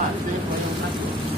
啊，这些朋友他。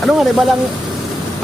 Ano nga, di ba lang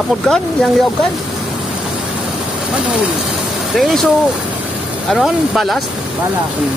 apod kan? Yang liyaw kan? Manhole. Kaya so, ano an? Balast? Bala. Hmm.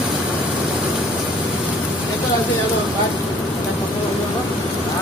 Ito lang si ano, Pat. Nagpapulong mo ba? Ha?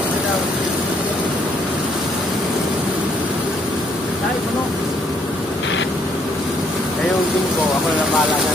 Ito daw. Ay, ano? Kaya yung team ko, ako na bala na